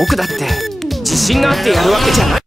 僕だって自信があってやるわけじゃない。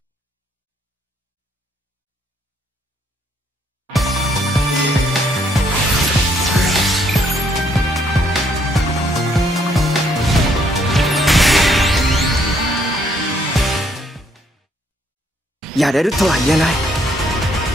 やれるとは言えない。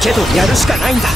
けどやるしかないんだ。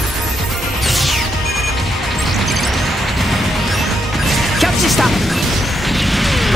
キャッチした。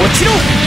落ちろ。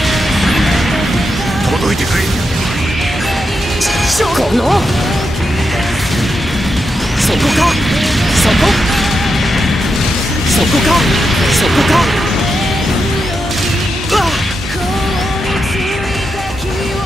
届いてくれ。この。そこか。そこ。そこか。そこか。うわ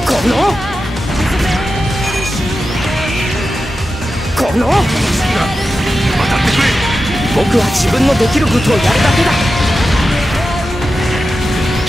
この。このってくれ。僕は自分のできることをやるだけだ。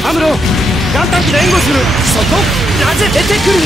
アムロガンタン機で援護する。そこなぜ出てくる？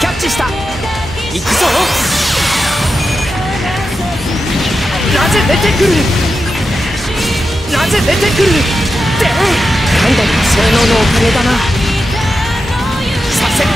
キャッチした行くぞなぜ出てくるなぜ出てくる？ってガンダムの性能のおかげだなさせっか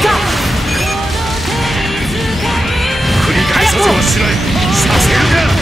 繰り返させはしないさせる？か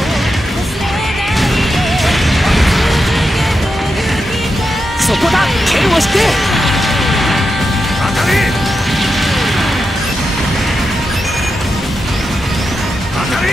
そこだ。剣を引け当たれ。当たれ。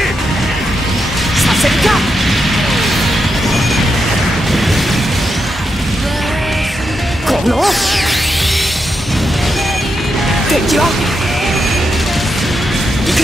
させるか。この。敵は。行く。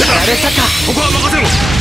やられたか。ここは任せろ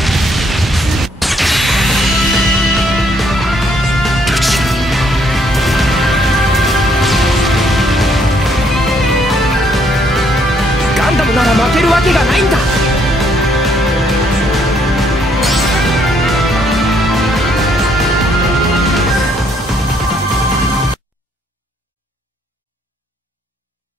ダムなら負けるわけがないんだ。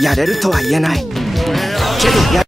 やれるとは言えない。けどや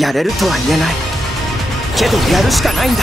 やれるとは言えない。けどやるしかないんだ。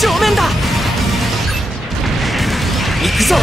正面だ。行くぞ。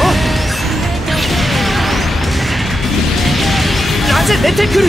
なぜ出てくる？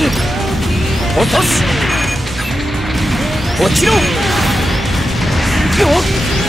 落とす。落ちろ。よっ。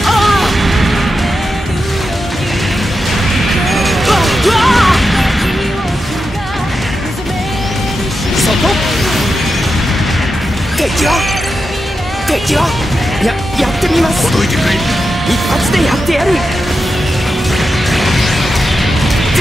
ああ。うわ。うわこ敵は？敵は？ややってみます。届いてくれ。一発でやってやる。で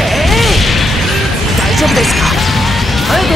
ー大丈夫ですか？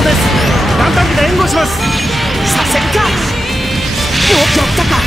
です。ガンタン機で援護します。させるか。よやったか。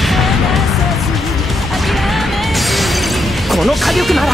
この火力なら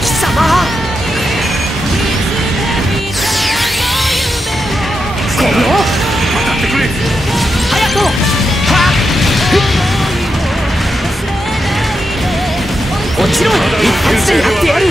貴様ってくれ隼人はっ落ちろ一発でやってやる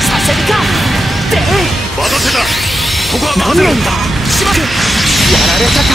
させるかで待たせたここは任せろ何なんだしまるやられたか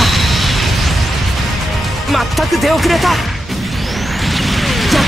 全く出遅れたやっ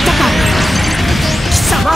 たか貴様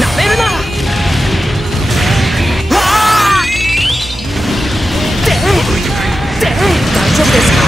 なめるな丈夫ですか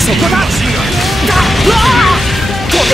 そこだだうわあここ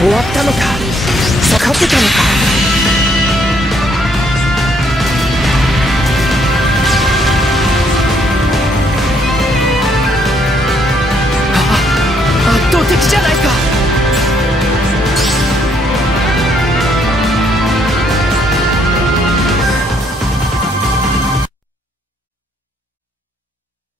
終わったのか勝てたのか圧倒的じゃないか。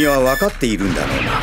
君は分かっているんだろうな。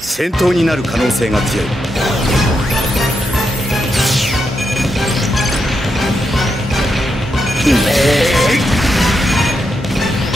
戦闘になる可能性が強い。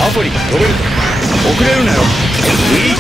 アポリロベルト遅れるなよ。いい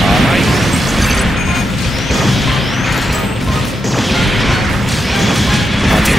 甘い当て。る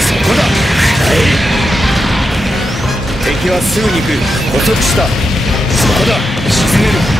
そこだ。敵はすぐに来る。捕捉したそこだ。沈める。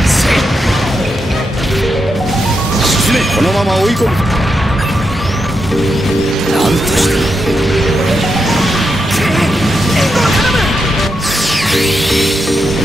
このまま追い込むぞ。何として。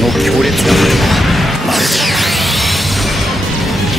この強烈なまるで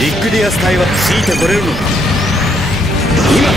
リックディアス隊はついてこれるのか。今。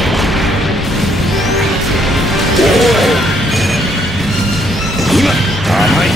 今。甘い。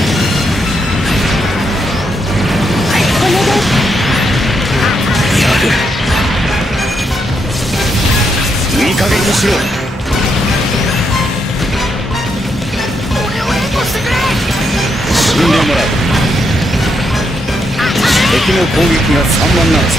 やるいい加減にしろ。俺を連呼してくれ死んでもらう。敵の攻撃が散漫なんです。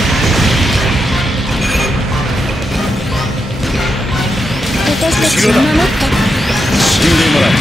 私たちを守って。死んでもらう。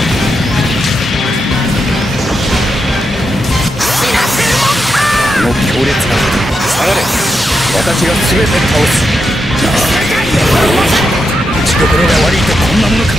この強烈な下がれ私が全て倒す。打ちどころが悪いとこんなものか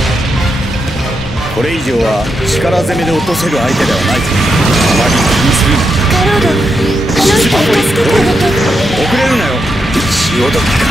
これ以上は力攻めで落とせる相手ではない。ぞあまり気にするなカロードあの人を助けてあげて遅れるなよ潮時か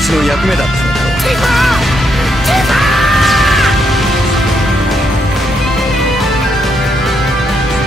私の役目だったのだろう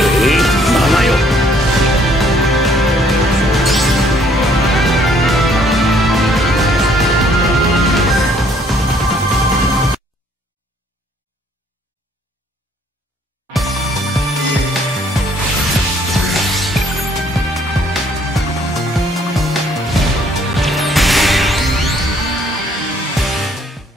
ええままよ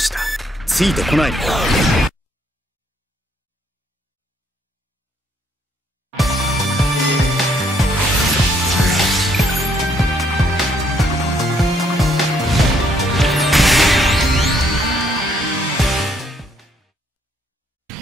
した。ついてこない。の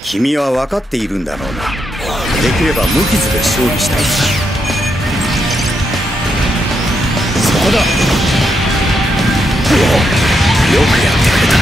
君は分かっているんだろうな。できれば無傷で勝利したい。そこだ。よくやってくれた。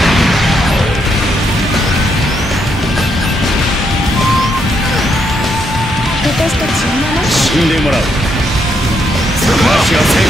死んでもらう。話はせ。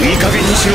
ん。いい加減にしろ。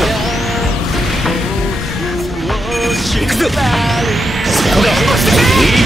行くぞ。そこだ。いい。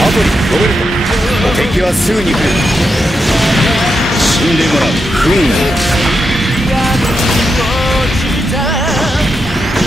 アトリロベルトお敵はすぐに来る。死んでもらう。不運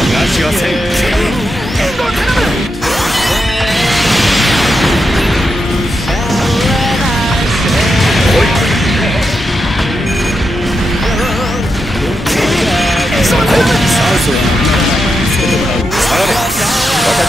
逃がしはせ。私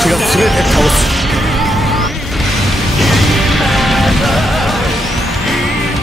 が全て倒す。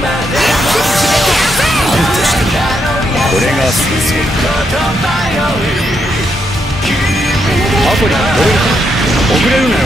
何としてもこれが戦争だアポリ遅れるなよ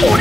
俺を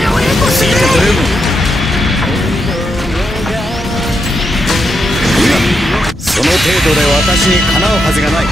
その程度で私にかなうはずがない。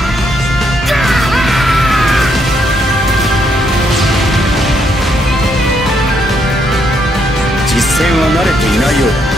実戦は慣れていないようだ。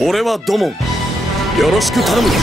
俺はドモンよろしく頼む。フ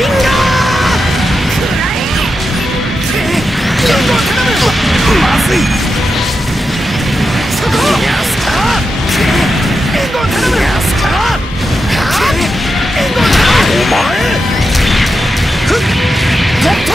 ィンガー。まずい。そこヤスカ援護を頼む。ヤスカ援護を頼む。お前ッド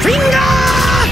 フィンガー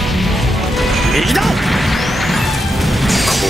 右だこ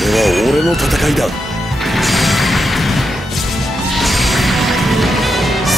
れは俺の戦いだ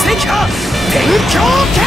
赤波天狂剣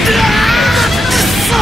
うわーくそ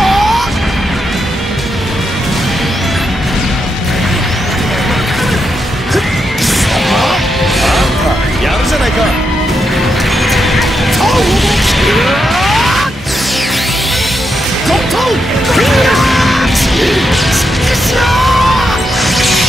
やるじゃないか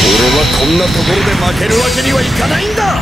俺はこんなところで負けるわけにはいかないんだ。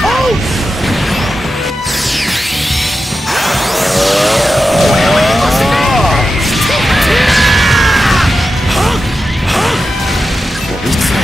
トウこいつら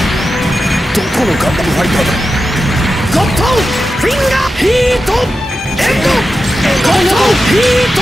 どこのガンダムファイターだゴッドフィンガーヒートエンドゴッドヒート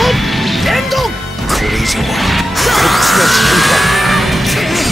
エンドこれ以上はこっちが危険か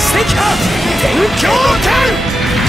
赤波天狂剣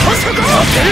細く当てる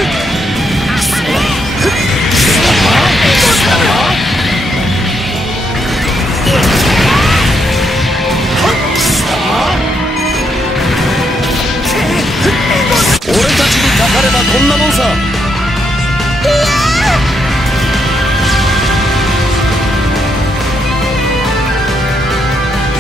俺たちにかかればこんなもんさ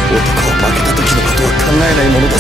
男は負けた時のことは考えないものだぞ。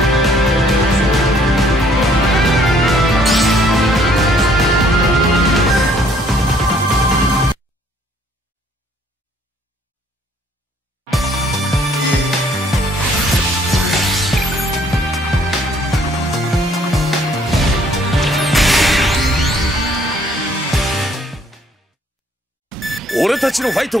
俺たちのファイト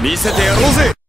見せてやろうぜ。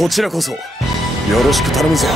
こちらこそよろしく頼むぜ。逃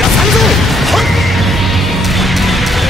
がさんぞ。はっ。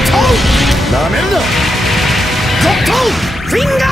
トウなめるな。ゴッドフィンガー。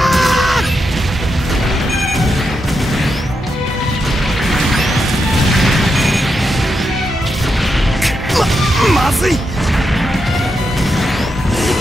ままずい。逃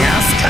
がすか。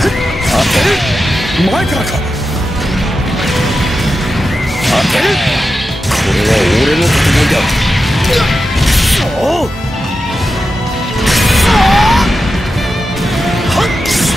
ふっ。てる前からか当てるこれは俺の戦いだそうはっ？貴様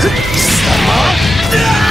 ふっ貴様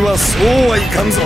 はそうはいかんぞ。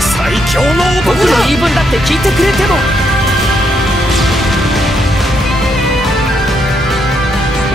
最強の男僕だの言い分だって聞いてくれても。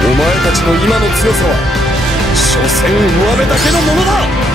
お前たちの今の強さは所詮上辺だけのものだ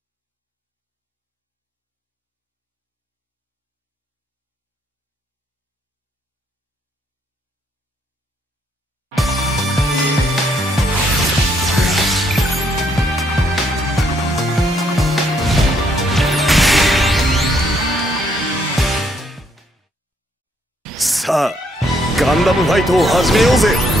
ンダムファイトを始めようぜ。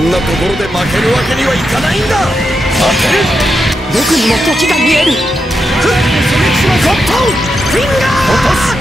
んなところで負けるわけにはいかないんだ。当てる。僕にも時が見える。ふっ。ゴッドフィンガー。落とす。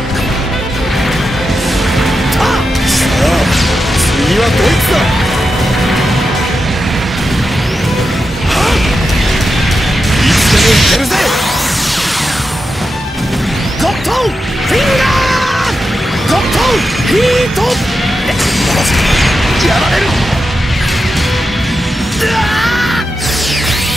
たさあ。次はドイツだ。はっいつでもいけるぜ。ゴッドフィンガー。ゴッドヒート。やられると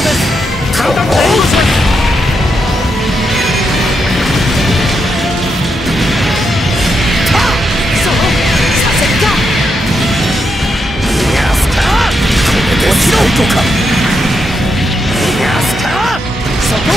うです簡単対応します。そうさせるか逃がすかこれで最後か逃がすかそこ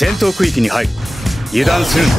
戦闘区域に入る油断するな。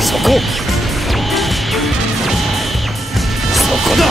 そこ。そこだ。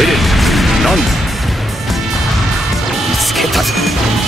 エレンなんだ。見つけたぞ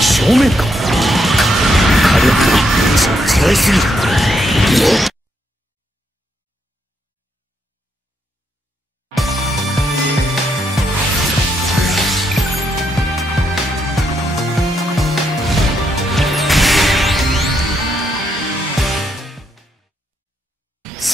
正面か。火力が違いすぎる。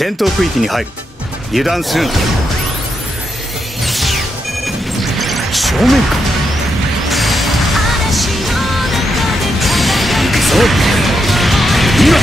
戦闘区域に入る。油断するな。正面か。行くぞ今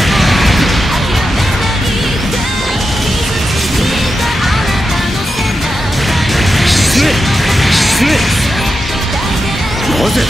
なぜだ。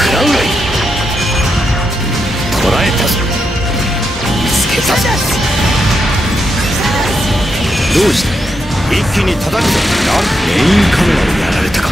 クラウライ捕らえたぞ。どうした一気に叩くぞなんメインカメラをやられたか？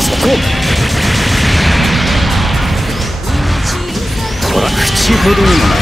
そこほら口ほどにもない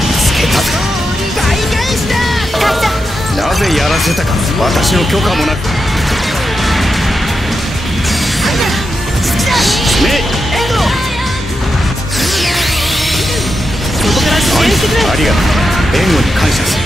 見つけたぞなぜやらせたか私の許可もなくめ支援してくれありがとう援護に感謝する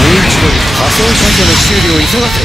もう一度破損患者の修理を急がせ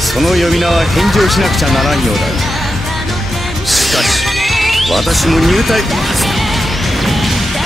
その呼び名は返上しなくちゃならんようだがしかし私もニュータイプのはず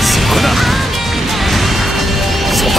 そこだそこ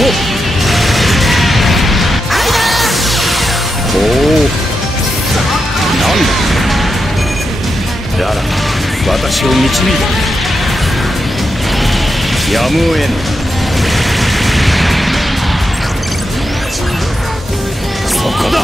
ほうだララ私を導いたやむを得ぬそこだ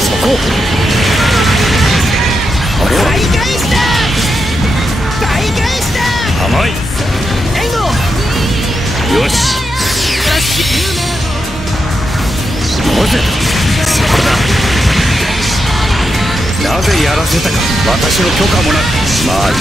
そこあれは倍返しだ倍返しだ甘い援護よしよしなぜそこだ。なぜやらせたか私の許可もなくまあいい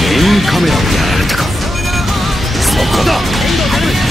メインカメラをやられたか。そこだ。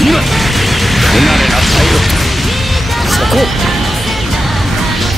今不慣れなパイロットそこ。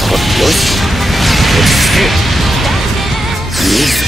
とよし。落ち着け。見えず。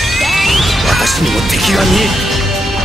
私にも敵が見える。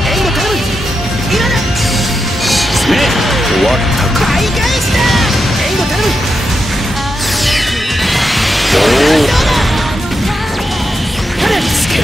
援護頼む。今だ沈め終わったか。倍返しだ援護頼む。おお彼つま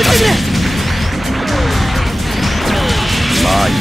あいい。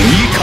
いいか。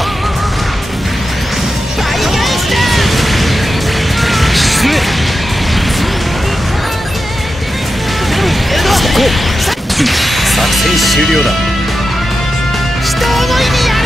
倍返しだ沈めそこ。作戦終了だ。人思いにやれ。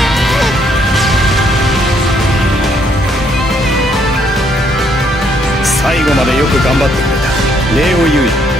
最後までよく頑張ってくれた。礼を言う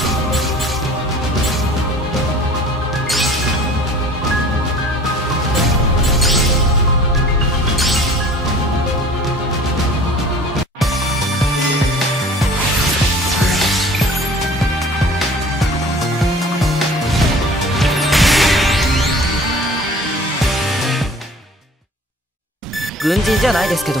じゃないですけど。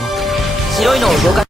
白いのを動か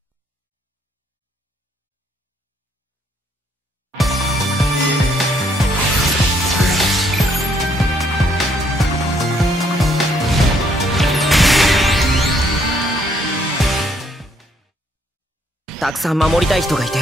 たくさん守りたい人がいて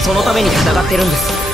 そのために戦ってるんです。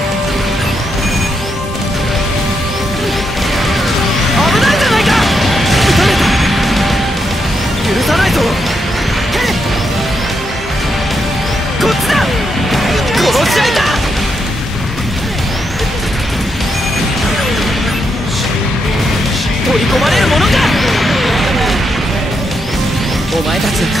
たちが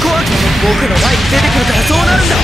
怖くて僕の前に出てくるからそうなるんだ。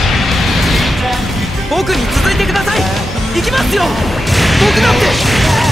僕に続いてください。行きますよ。僕だって。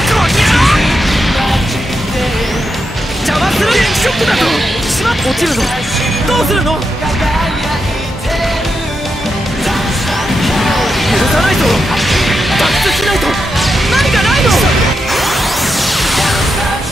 こにゃ邪魔する電気ショックだと。しまっ落ちるぞ。どうするの？許さないぞ。脱出しないと。何かないの？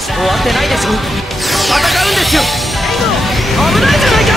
終わってないでしょ。戦うんですよ。危ないじゃないか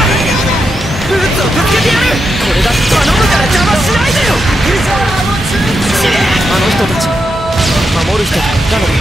ブーツをぶつけてやるこれだけ頼むから邪魔しないでよあの人たち。守る人がいたのに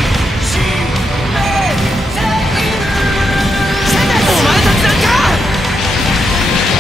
お前たち。なんか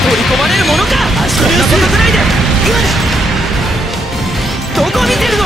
取り込まれるものかこんなことくらいでどこ見てるの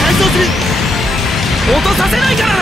改装する落とさせないからな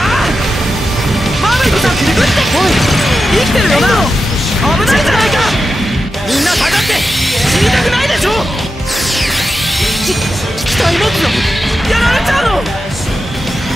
マーメイドさん撃って生きてるよな危ないじゃないかみんな下がって死にたくないでしょき機体持つのやられちゃうの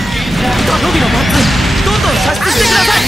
頼みのパンツどんどん射出してください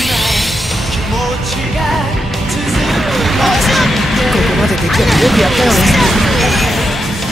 ここまでできればよくやったよね。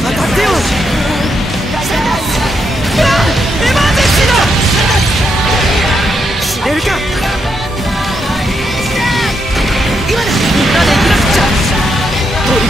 当たってよ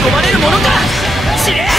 込まれるものか！死ね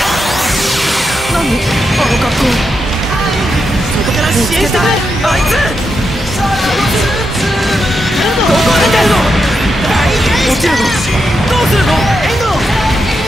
何？あの格好そこから支援してくれ！あいつ！どこ見てるの？落ちるのどうするの？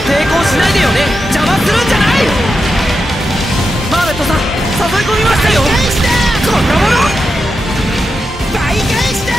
抵抗しないでよね！邪魔するんじゃない！マーレットさん誘い込みましたよ！こんなもの！倍返しだ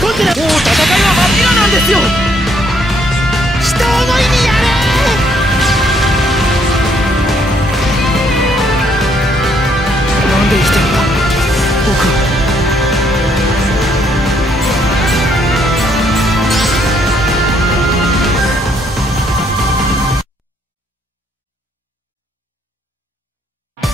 今度はもう戦いは真っ平なんですよ！なんで生きてるんだ僕は。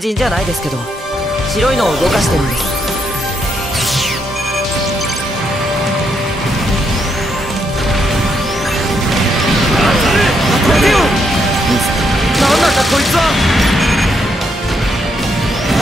軍人じゃないですけど白いのを動かしてるんです。なんなんだこいつは！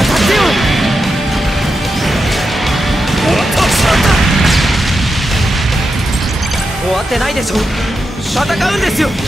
当たってよ！終わった終わってないでしょ！戦うんですよ！こそ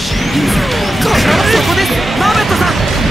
こです！マーベットさん！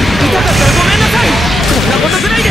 痛かったらごめんなさい。こんなことぐらいで。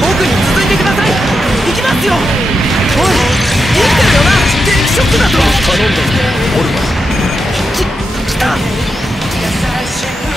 僕に続いてください。行きますよ。おい生きてるよな。電気ショックだと。頼んだオルバき来た。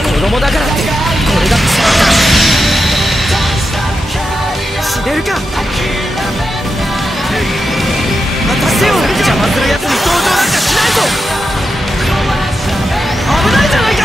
子供だからって。これが違った死ねるか。私を邪魔する奴に登場なんかしないぞ。危ないじゃないか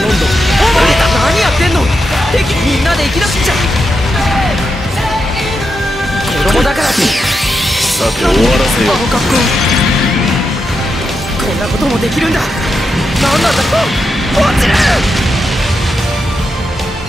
ら何やってんの敵みんなで生きなくちゃ子供だからってさて終わらせよあの格好こんなこともできるんだ何なんだ落ちる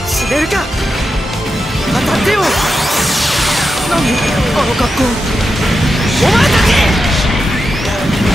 死ねるか当たってよ何あの格好お前たち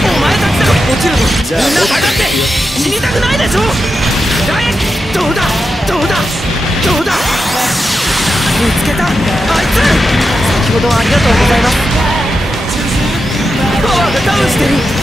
お前たちだ落ちるぞみんな下がって死にたくないでしょパ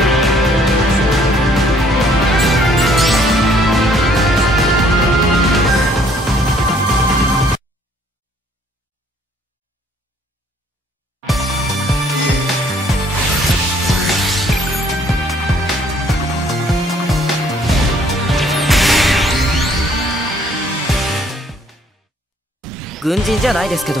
軍人じゃないですけど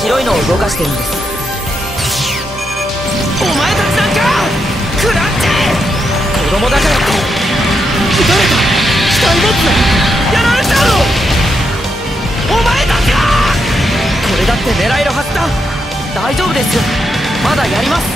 白いのを動かしてるんです。お前たちなんか食らって！子供だからって。撃たれた体持つなやられちゃうのお前たちは！これだって狙えるはずだ。大丈夫です。よまだやります。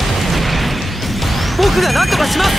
僕が何とかします。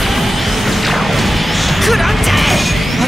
食らっちゃえ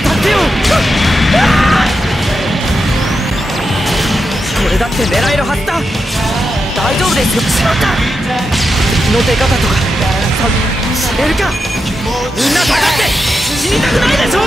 当たってよ狙えるはずだ。大丈夫ですよ。しまった。敵の出方とか。さ死ねるか。みんな下がって。死にたくないでしょ。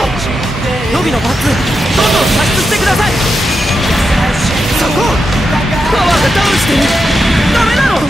予備のバッツどんどん射出してください。そこ。パワーがダウンしてるダメなの。あ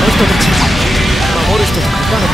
の人たち。守る人とかいたのか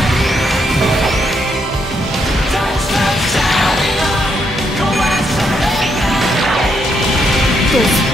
どうする。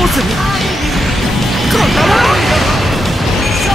どうするこんなもの邪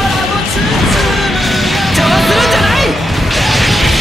魔するんじゃない。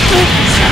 お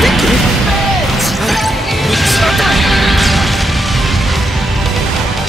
できる違うしまった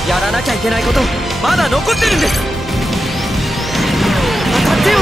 やらなきゃいけないことまだ残ってるんです。当たってよ。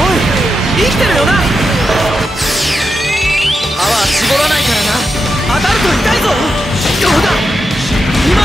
おい生きてるよな。パワー絞らないからな。当たると痛いぞ。どうだ。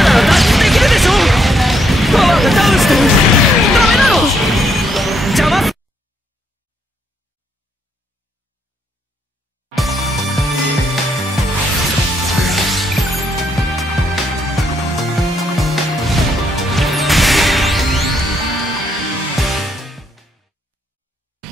なら脱出できるでしょパワーがダウンしてるダメなの邪魔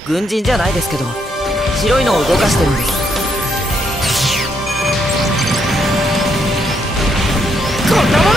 軍人じゃないですけど白いのを動かしてるんです。こんなもの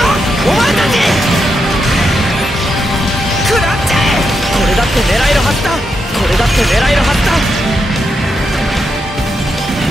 れだって狙えるはずだ。これだって狙えるはずだ。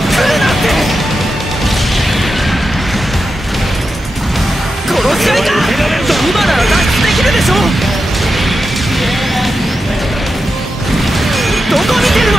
来るなって。殺し合いか。今なら脱出できるでしょ。どこ見てるの。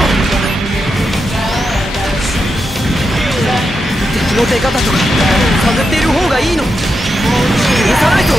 敵の出方とか探っている方がいいの。許さないと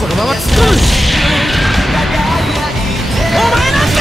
このまま突っ込む。お前なんだ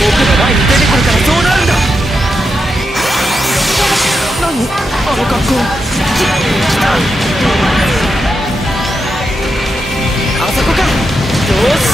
僕の前に出てくるからそうなるんだ。何？あの格好。き来たあそこか。よし。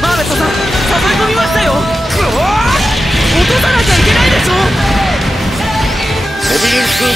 マーベットさん誘い込みましたよ。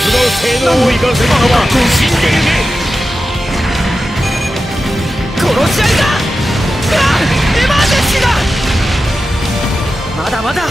の性能を生かせばは死んでいけ殺し合いだ。あエマージェンシーだまだまだ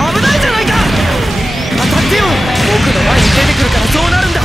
危ないじゃないか。当たってよ僕の前に出てくるか。らそうなるんだ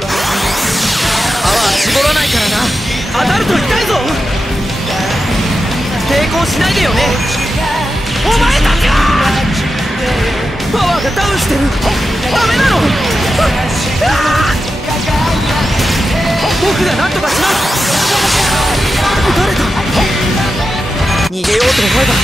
パワー絞らないか。らな当たると痛いぞ抵抗しないでよね。お前たちは。パワーがダウンしてる。ダメなの。僕が何とかします撃たれた。逃げようと思えば。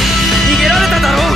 逃げられただろう。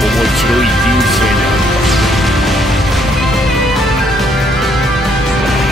面白い人生である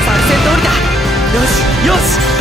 作戦通りだ。よしよし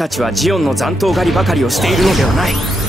たちはジオンの残党狩りばかりをしているのではない。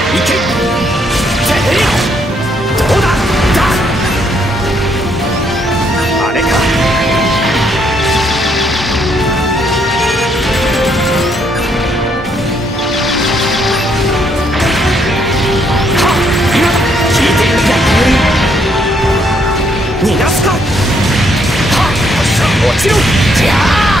落ちろ。じゃあ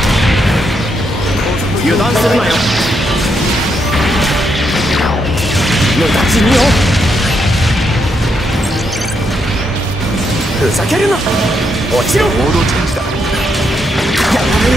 油断するなよ。無駄死によ。ふざけるな。落ちろ。モードチェンジだ。やられ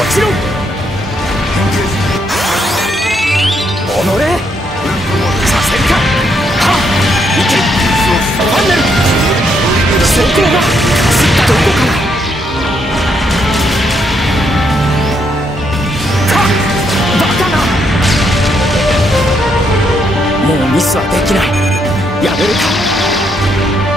落ちろ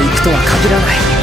くいくとは限らない。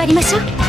張りましょう。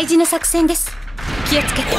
大事な作戦です。気をつけて。さ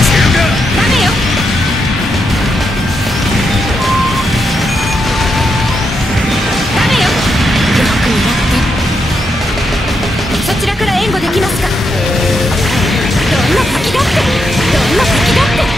せるかダメよ。ダメよ。よく狙って。そちらから援護できますか？どんな敵だって。どんな敵だって。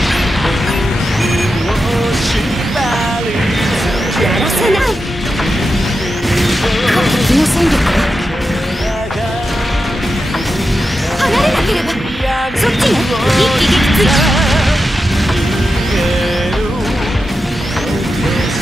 ければそっちね一気撃墜。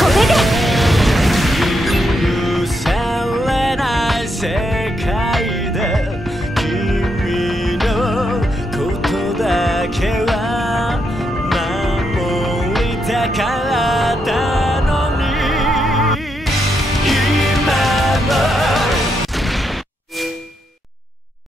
これで